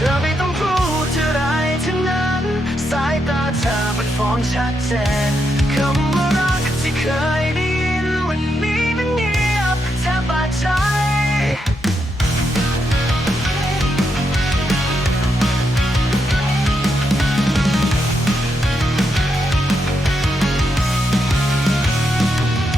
ธอไม่ต้องพูดอะไรทั้งนั้น สายตาเธอมันฟ้องชัดเจนคำว่ารักที่เคยได้ยินวันนี้มันเงียบแทบบาดใจ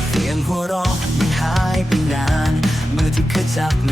เสียงหัวเราะมันหายไปนานมือที่เคยจับไ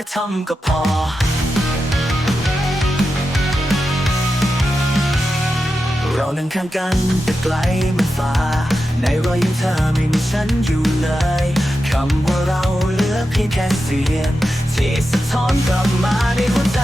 ค่ทำก็พอ เรานั่งข้างกันแต่ไกลมันฟ้า ในรอยยิ้มเธอไม่มีฉันอยู่เลยคำว่าเราเหลือเพียงแค่เสียงที่สะท้อนกลับมาในหัวใจ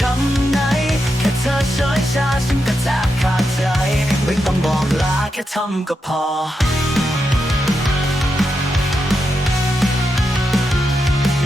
คำไหน แค่เธอเฉยชาฉันก็แทบขาดใจไม่ต้องบอกลาแค่ทำก็พอ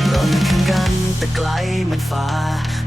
เรานั่งข้างกันแต่ไกลเหมันฟ้า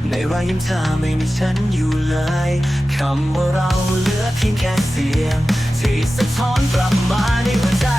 ในรอยยิ้มเธอไม่มีฉันอยู่เลยคำว่าเราเหลือเพียงแค่เสียง ที่สะท้อนกลับมาในหัวใจ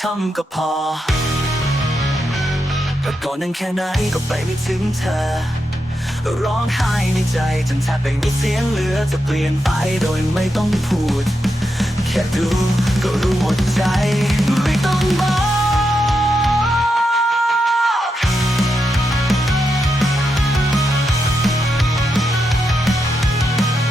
ทำก็พอแต่ก่อนนั้นแค่ไหนก็ไปไม่ถึงเธอ ร้องไห้ในใจจนแทบไม่มีเสียงเหลือจะเปลี่ยนไปโดยไม่ต้องพูด แค่ดูก็รู้หมดใจ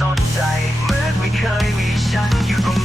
สนใจเหมือนไม่เคยมีฉันอยู่ตรง